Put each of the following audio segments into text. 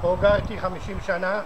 פה גרתי 50 שנה,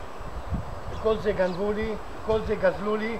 וכל זה גנבו לי, כל זה גזלו לי,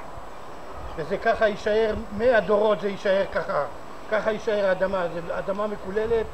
וזה ככה יישאר, מאה דורות זה יישאר ככה, ככה יישאר האדמה, זו אדמה מקוללת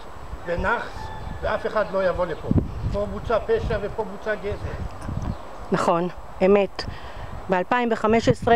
ונאחס, ואף אחד לא יבוא לפה. פה בוצע פשע ופה בוצע גזל. נכון, אמת. ב-2015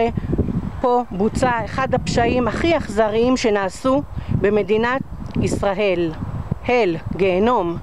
פה בוצע אחד הפשעים הכי אכזריים שנעשו במדינת ישראל. הל, גיהנום.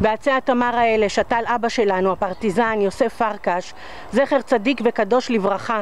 בעצי התמר האלה שתל אבא שלנו, הפרטיזן יוסף פרקש, זכר צדיק וקדוש לברכה.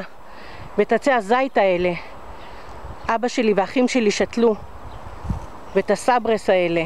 ואת עצי הזית האלה, אבא שלי ואחים שלי שתלו. ואת הסברס האלה,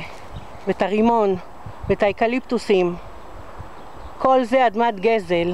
ואת הרימון, ואת האקליפטוסים. כל זה אדמת גזל.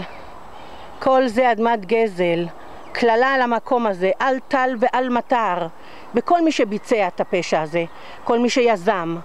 כל זה אדמת גזל. קללה על המקום הזה, על טל ועל מטר, וכל מי שביצע את הפשע הזה, כל מי שיזם,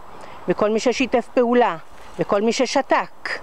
וכל מי ששיתף פעולה, וכל מי ששתק,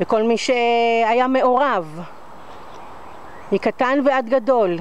וכל מי שהיה מעורב, מקטן ועד גדול,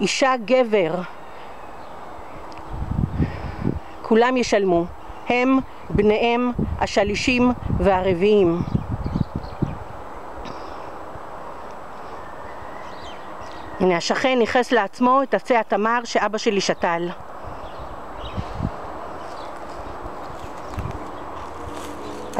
אישה, גבר, כולם ישלמו, הם, בניהם, השלישים והרביעים. הנה השכן ניכס לעצמו את עצי התמר שאבא שלי שתל.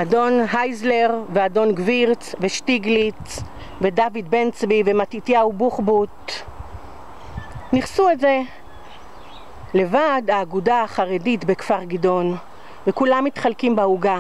אדון הייזלר ואדון גבירץ ושטיגליץ ודוד בן צבי ומתתיהו בוחבוט ניכסו את זה לבד האגודה החרדית בכפר גדעון וכולם מתחלקים בעוגה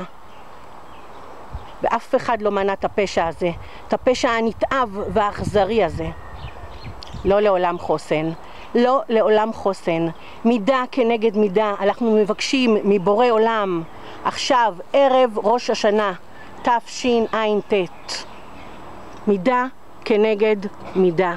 ואף אחד לא מנע את הפשע הזה, את הפשע הנתעב והאכזרי הזה. לא לעולם חוסן. לא לעולם חוסן. מידה כנגד מידה. אנחנו מבקשים מבורא עולם עכשיו, ערב ראש השנה, תשע"ט. מידה כנגד מידה.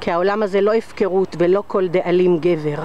כי העולם הזה לא הפקרות ולא כל דאלים גבר.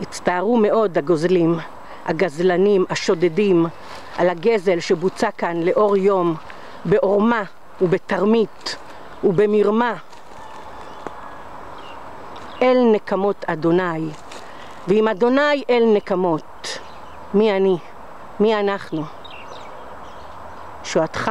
הצטערו מאוד הגוזלים, הגזלנים, השודדים, על הגזל שבוצע כאן לאור יום, בעורמה ובתרמית ובמרמה. אל נקמות אדוני, ואם אדוני אל נקמות, מי אני? מי אנחנו? שועתך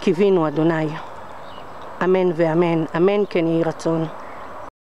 קיווינו אדוני. אמן ואמן, אמן כן יהי רצון.